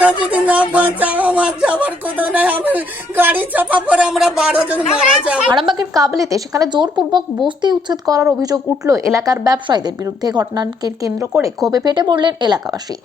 তোমরা যদি না বাঁচাও, আমার যাবার কোথাও নাই। আমি গাড়ি চাপা পরে আমরা বারো জন মারা যাব। আরামবাগের কাবলিতে সেখানে জোরপূর্বক বস্তি উচ্ছেদ করার অভিযোগ উঠল এলাকার ব্যবসায়ীদের বিরুদ্ধে ঘটনাকে কেন্দ্র করে ক্ষোভে ফেটে পড়লেন এলাকাবাসী।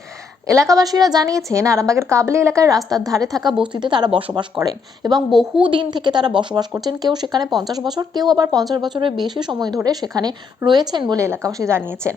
এলাকাবাসীরা জানিয়েছেন, আরামবাগের কাবলি এলাকায় রাস্তার ধারে থাকা বস্তিতে তারা বসবাস করেন এবং বহু দিন থেকে তারা বসবাস করছেন। কেউ সেখানে পঞ্চাশ বছর, কেউ আবার পঞ্চাশ বছরের বেশি সময় ধরে সেখানে রয়েছেন বলে এলাকাবাসী জানিয়েছেন।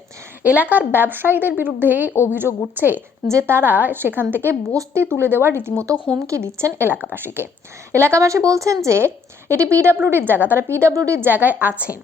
এলাকার ব্যবসায়ীদের বিরুদ্ধেই অভিযোগ উঠছে যে তারা সেখান থেকে বস্তি তুলে দেওয়ার রীতিমতো হুমকি দিচ্ছেন এলাকাবাসীকে। এলাকাবাসী বলছেন যে, এটি পিডাব্লিউডির জায়গা, তারা পিডাব্লিউডির জায়গায় আছেন।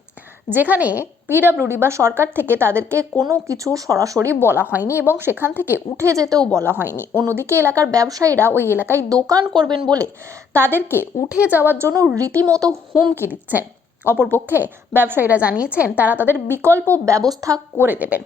যেখানে পিডাব্লিউডি বা সরকার থেকে তাদেরকে কোনো কিছু সরাসরি বলা হয়নি এবং সেখান থেকে উঠে যেতেও বলা হয়নি। অন্যদিকে এলাকার ব্যবসায়ীরা ওই এলাকায় দোকান করবেন বলে তাদেরকে উঠে যাওয়ার জন্য রীতিমতো হুমকি দিচ্ছেন। অপরপক্ষে ব্যবসায়ীরা জানিয়েছেন, তারা তাদের বিকল্প ব্যবস্থা করে দেবেন।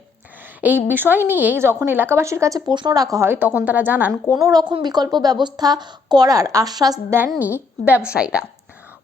এই বিষয় নিয়েই যখন এলাকাবাসীর কাছে প্রশ্ন রাখা হয়, তখন তারা জানান, কোনো রকম বিকল্প ব্যবস্থা করার আশ্বাস দেননি ব্যবসায়ীরা।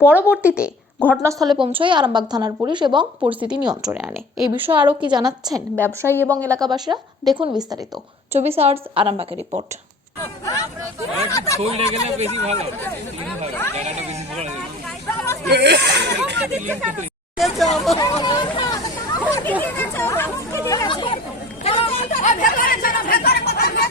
পরবর্তীতে ঘটনাস্থলে পৌঁছয় আরামবাগ থানার পুলিশ এবং পরিস্থিতি নিয়ন্ত্রণে আনে। এই বিষয়ে আরও কি জানাচ্ছেন ব্যবসায়ী এবং এলাকাবাসীরা, দেখুন বিস্তারিত। চব্বিশ আওয়ার্স আরামবাগের রিপোর্ট। শরীরে গেলে বেশি ভালো তিন ভালো জায়গাটা বেশি ভালো লাগে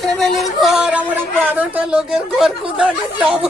যাব এটা ফ্যামিলির ঘর আমরা বারোটা লোকের ঘর কোথায় যাব?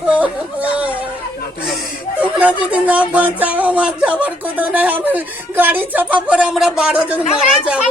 তোমরা যদি না বাঁচাও আমার যাবার কোথাও নাই আমি গাড়ি চাপা পরে আমরা বারো জন মারা যাব।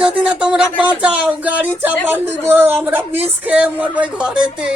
যদি না তোমরা বাঁচাও গাড়ি চাপা দিব আমরা বিষ খেয়ে মরবো ঘরেতে।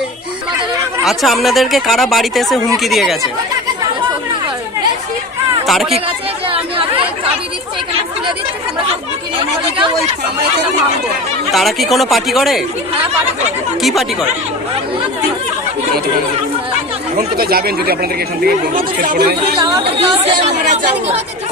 আচ্ছা আপনাদেরকে কারা বাড়িতে এসে হুমকি দিয়ে গেছে? তার কি আমি চাবি দিচ্ছি এখানে তোমরা সব বুকিং নিয়ে যাও আমরা এখানে থামবো। তারা কি কোনো পার্টি করে? হ্যাঁ কি পার্টি করে? এখন কোথায় যাবেন যদি আপনাদেরকে এখান থেকে?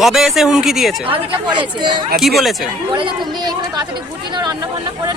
কবে এসে হুমকি দিয়েছে? কি বলেছে? করে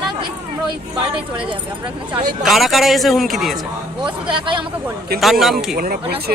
না যে তোমরা ওই বাড়িটাই চলে যাবে। আমরা এখানে চাবি কারা এসে হুমকি দিয়েছে? ও শুধু একাই আমাকে বলল কিন্তু তার নাম কি? বলছে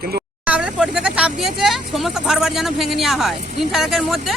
কিন্তু আমাদের থেকে চাপ দিয়েছে সমস্ত ঘর বাড়ি যেন ভেঙে নেওয়া হয় দিন চারেকের মধ্যে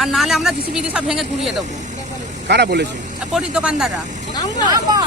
আর নাহলে আমরা জিসিবি দিয়ে সব ভেঙে ঘুরিয়ে দেবো। কারা বলেছে? কোটির দোকানদাররা।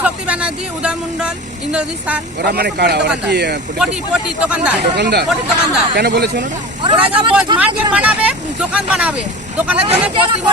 শক্তি ব্যানার্জি উদয় মন্ডল ইন্দ্রজিৎ স্যার। ওরা মানে কারা? ওরা কি, পটি- কোটি দোকানদার। দোকানদার? কোটি দোকানদার। কেন বলেছে ওরা যে মার্কেট বানাবে দোকান বানাবে। দোকানের জন্য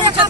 উচ্ছেদ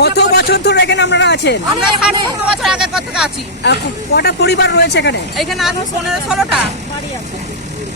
কত বছর ধরে এখানে আপনারা আছেন? আমরা এখানে সত্তর বছর আগে কত থেকে আছি? আর কটা পরিবার রয়েছে এখানে? এখানে আছে পনেরো ষোলোটা।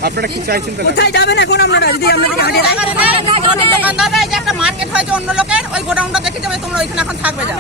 আপনারা কি চাইছেন কোথায় যাবেন এখন আপনারা? যদি আপনাদেরকে হারিয়ে দেয়। কোটি দোকানদাররা এই যে একটা মার্কেট হয়েছে অন্য লোকের ওই গোডাউনটা দেখে যাবে তোমরা ওইখানে এখন থাকবে যাও।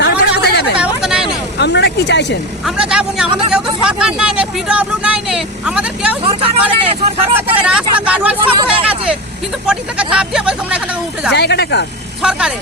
তারপরে কোথায় যাবেন? ব্যবস্থা নেয় আপনারা কি চাইছেন? আমরা যাব না আমাদের কেউ তো সরকার নাই নে পিডব্লিউ নাই নে। আমাদের কেউ কিছু করে সরকার থেকে রাস্তা সব হয়ে গেছে। কিন্তু পটি থেকে চাপ দিয়ে তোমরা এখানে উঠে যাও। জায়গাটা কার? সরকারে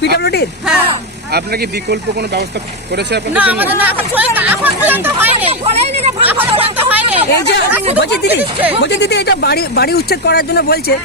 পিডব্লিউডির হ্যাঁ। আপনারা কি বিকল্প কোনো ব্যবস্থা করেছে আপনাদের জন্য? আমাদের না এই যে বলছি দিদি বলছি দিদি এটা বাড়ি বাড়ি উচ্ছেদ করার জন্য বলছে আহ,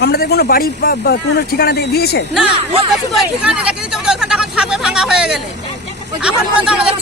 আপনাদের কোনো বাড়ি বা- কোনো ঠিকানা দিয়ে- দিয়েছে? না ঠিকানা রেখে ওখানটা থাকবে ভাঙা হয়ে গেলে। আমাদের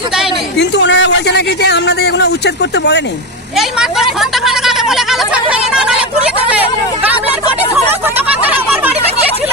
কিন্তু ওনারা বলছে নাকি যে আপনাদের এগুলো উচ্ছেদ করতে বলেনি? এই মাত্র ঘণ্টা খানেক আগে বলে গেল সব ভেঙে নাও নাহলে পুড়িয়ে দেবে। গামলার কোটি সমস্ত দোকানদার আমার বাড়িতে গিয়েছিল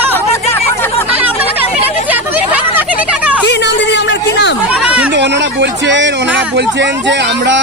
নাহলে আপনাদেরকে ফিরে দিচ্ছি এতদিন ভেঙে রাখিনি কেন কি নাম দিদি আপনার কি নাম কিন্তু ওনারা বলছেন ওনারা বলছেন যে আমরা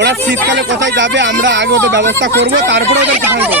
ওরা শীতকালে কোথায় যাবে আমরা আগে ওদের ব্যবস্থা করব তারপরে ওদের পাঠাবো।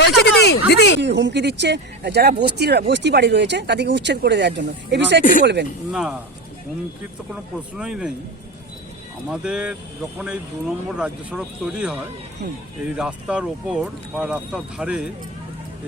বলছি দিদি দিদি। হুমকি দিচ্ছে? যারা বস্তির বস্তি বাড়ি রয়েছে তাদেরকে উচ্ছেদ করে দেওয়ার জন্য। এই বিষয়ে কি বলবেন? না হুমকির তো কোনো প্রশ্নই নেই। আমাদের যখন এই দু নম্বর রাজ্য সড়ক তৈরি হয় এই রাস্তার ওপর বা রাস্তার ধারে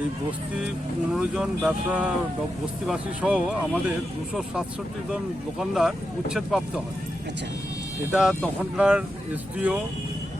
এই বস্তি পনেরো জন ব্যবসা বস্তিবাসী সহ আমাদের দুশো সাতষট্টি জন দোকানদার উচ্ছেদপ্রাপ্ত হয়। আচ্ছা। এটা তখনকার এসডিও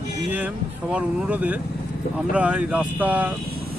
ডিএম সবার অনুরোধে আমরা এই রাস্তা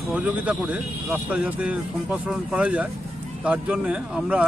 সহযোগিতা করে রাস্তা যাতে সম্প্রসারণ করা যায় তার জন্যে আমরা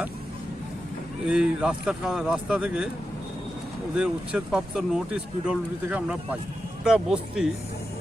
এই রাস্তা রাস্তা থেকে ওদের উচ্ছেদপ্রাপ্ত নোটিশ পিডব্লিউডি থেকে আমরা পাই। একটা বস্তি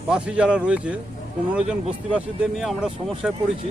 বাসী যারা রয়েছে পনেরো জন বস্তিবাসীদের নিয়ে আমরা সমস্যায় পড়েছি।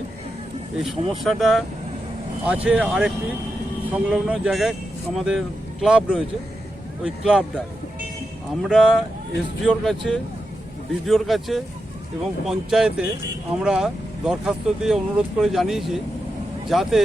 এই সমস্যাটা আছে আরেকটি সংলগ্ন জায়গায়, আমাদের ক্লাব রয়েছে, ওই ক্লাবটা। আমরা এসডিওর কাছে বিডিওর কাছে এবং পঞ্চায়েতে আমরা দরখাস্ত দিয়ে অনুরোধ করে জানিয়েছি যাতে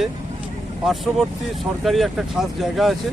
পার্শ্ববর্তী সরকারি একটা খাস জায়গা আছে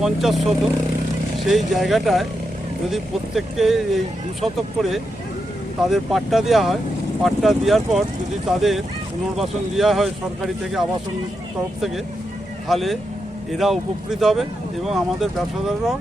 পঞ্চাশ শতক। সেই জায়গাটায় যদি প্রত্যেককে এই দু শতক করে তাদের পাট্টা দেওয়া হয়, পাট্টা দেওয়ার পর যদি তাদের পুনর্বাসন দেওয়া হয় সরকারি থেকে, আবাসন তরফ থেকে, তাহলে এরা উপকৃত হবে এবং আমাদের ব্যবসাদাররাও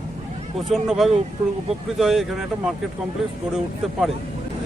প্রচণ্ডভাবে উপ- উপকৃত হয়ে এখানে একটা মার্কেট কমপ্লেক্স গড়ে উঠতে পারে।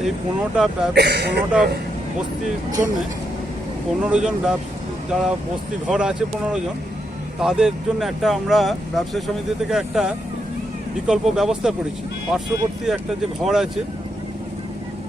এই পনেরোটা পনেরোটা বস্তির জন্যে পনেরো জন ব্যবস- যারা বস্তি ঘর আছে পনেরো জন, তাদের জন্য একটা আমরা ব্যবসায়ী সমিতি থেকে একটা বিকল্প ব্যবস্থা করেছি। পার্শ্ববর্তী একটা যে ঘর আছে,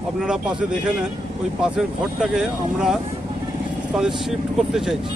আপনারা পাশে দেখে নেন, ওই পাশের ঘরটাকে আমরা তাদের শিফট করতে চাইছি।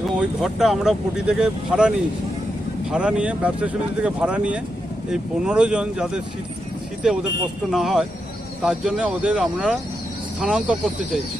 এবং ওই ঘরটা আমরা পটি থেকে ভাড়া নিয়েছি। ভাড়া নিয়ে, ব্যবসা সমিতি থেকে ভাড়া নিয়ে এই পনেরো জন যাতে শীত, শীতে ওদের কষ্ট না হয়, তার জন্য ওদের আমরা স্থানান্তর করতে চাইছি।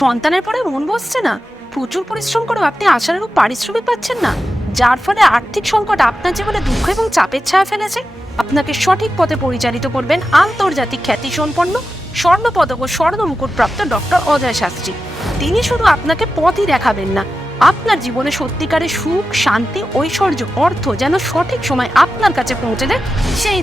সন্তানের পরে মন বসছে না। প্রচুর পরিশ্রম করেও আপনি আশানুরূপ পারিশ্রমিক পাচ্ছেন না। যার ফলে আর্থিক সংকট আপনার জীবনে দুঃখ এবং চাপের ছায়া ফেলেছে। আপনাকে সঠিক পথে পরিচালিত করবেন আন্তর্জাতিক খ্যাতি সম্পন্ন স্বর্ণপদক ও স্বর্ণ মুকুটপ্রাপ্ত ডক্টর অজয় শাস্ত্রী। তিনি শুধু আপনাকে পথই দেখাবেন না, আপনার জীবনে সত্যিকারের সুখ, শান্তি, ঐশ্বর্য, অর্থ যেন সঠিক সময় আপনার কাছে পৌঁছে দেয়, সেই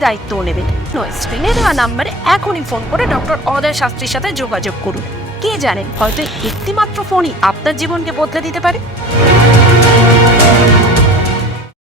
দায়িত্বও নেবেন। নয় স্ক্রিনে দেওয়া নাম্বারে এখনই ফোন করে ডক্টর অজয় শাস্ত্রীর সাথে যোগাযোগ করুন। কে জানেন হয়তো একটিমাত্র ফোনই আপনার জীবনকে বদলে দিতে পারে।